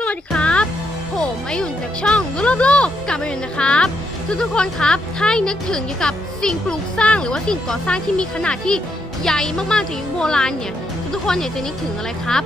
สวัสดีครับผมอายุนจากช่องรู้รอบโลกกลับมาอยู่นะครับ ทุกทุกคนครับถ้าให้นึกถึงเกี่ยวกับสิ่งปลูกสร้างหรือว่าสิ่งก่อสร้างที่มีขนาดที่ใหญ่มากๆจากยุคโบราณเนี่ยทุกทุกคนเนี่ยจะนึกถึงอะไรครับ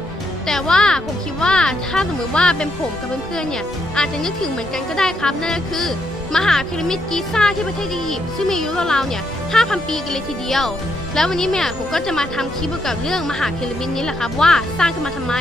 แต่ว่าผมคิดว่าถ้าสมมติว่าเป็นผมกับเพื่อนๆเนี่ยอาจจะนึกถึงเหมือนกันก็ได้ครับนั่นก็คือ มหาพีระมิดกีซ่าที่ประเทศอียิปต์ซึ่งมีอายุราวๆเนี่ย5,000 ปีกันเลยทีเดียว แล้ววันนี้เนี่ยผมก็จะมาทำคลิปเกี่ยวกับเรื่องมหาพีระมิดนี้แหละครับว่าสร้างขึ้นมาทำไม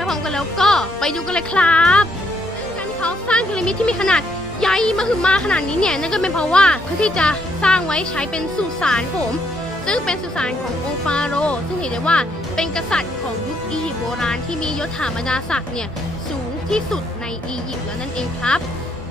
ถ้าพร้อมกันแล้วก็ไปดูกันเลยครับการที่เขาสร้างพีระมิดที่มีขนาดใหญ่มหึมาขนาดนี้เนี่ยนั่นก็เป็นเพราะว่าเพื่อที่จะสร้างไว้ใช้เป็นสุสานผม ซึ่งเป็นสุสานขององค์ฟาโรห์ซึ่งเห็นได้ว่าเป็นกษัตริย์ของยุคอียิปต์โบราณที่มียศถาบรรดาศักดิ์เนี่ยสูงที่สุดในอียิปต์แล้วนั่นเองครับ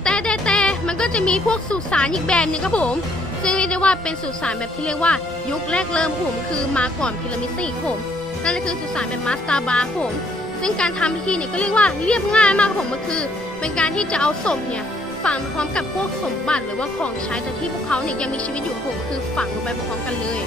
แต่แต่แต่มันก็จะมีพวกสุสานอีกแบบหนึงครับผมซึ่งเรียกได้ว่าเป็นสุสานแบบที่เรียกว่ายุคแรกเริ่มผมคือมาก่อนพีระมิดสี่ผมนั่นก็คือสุสานแบบมาสตาบาร์ผม ซึ่งการทำพิธีเนี่ยก็เรียกว่าเรียบง่ายมากครับผมก็คือ เป็นการที่จะเอาศพเนี่ยฝังไปพร้อมกับพวกสมบัติหรือว่าของใช้จากที่พวกเขาเนี่ยยังมีชีวิตอยู่ผมคือฝังลงไปพร้อมกันเลย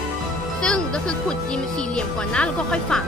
ซึ่งก็คือขุดดินเป็นสี่เหลี่ยมก่อนหน้าแล้วก็ค่อยฝัง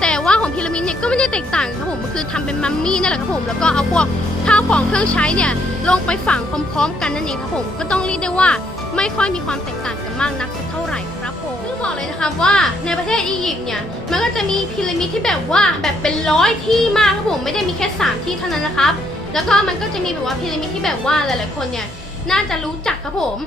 แต่ว่าของพีระมิดเนี่ยก็ไม่ได้แตกต่างครับผมก็คือทำเป็นมัมมี่นั่นแหละครับผมแล้วก็เอาพวกข้าวของเครื่องใช้เนี่ยลงไปฝังพร้อมๆ กันนั่นเองครับผมก็ต้องเรียกได้ว่าไม่ค่อยมีความแตกต่างกันมากนักสักเท่าไหร่ครับผมซึ่งบอกเลยนะครับว่าในประเทศอียิปต์เนี่ยมันก็จะมีพีระ ที่แบบว่าแบบเป็นร้อยที่มากครับผมไม่ได้มีแค่สามที่เท่านั้นนะครับ แล้วก็มันก็จะมีแบบว่าพีระมิดที่แบบว่าหลายๆคนเนี่ยน่าจะรู้จักครับผม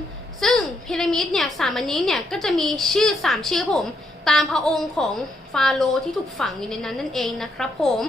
ซึ่งพีระมิดเนี่ยสามอันนี้เนี่ยก็จะมีชื่อ 3 ชื่อครับผม ตามพระองค์ของฟาโรห์ที่ถูกฝังอยู่ในนั้นนั่นเองนะครับผม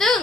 ซึ่ง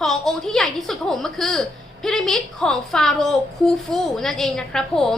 ขององค์ที่ใหญ่ที่สุดครับผมก็คือพีระมิดของฟาโรห์คูฟูนั่นเองนะครับผม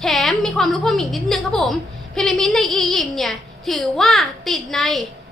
แถมมีความรู้เพิ่มอีกนิดนึงครับผมพีระมิดในอียิปต์เนี่ยถือว่าติดใน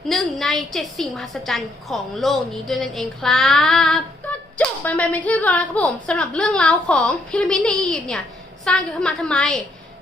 หนึ่งในเจ็ดสิ่งมหัศจรรย์ของโลกนี้ด้วยนั่นเองครับ ก็จบไปไปเป็นที่เรียบร้อยแล้วครับผมสำหรับเรื่องราวของพีระมิดในอียิปต์เนี่ยสร้างขึ้นมาทำไม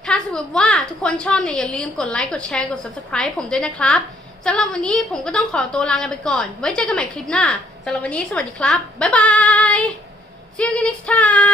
ถ้าสมมติว่าทุกคนชอบเนี่ยอย่าลืมกดไลค์กดแชร์กด subscribe ผมด้วยนะครับสำหรับวันนี้ผมก็ต้องขอตัวลากันไปก่อน ไว้เจอกันใหม่คลิปหน้าสำหรับวันนี้สวัสดีครับบ๊ายบาย see you next time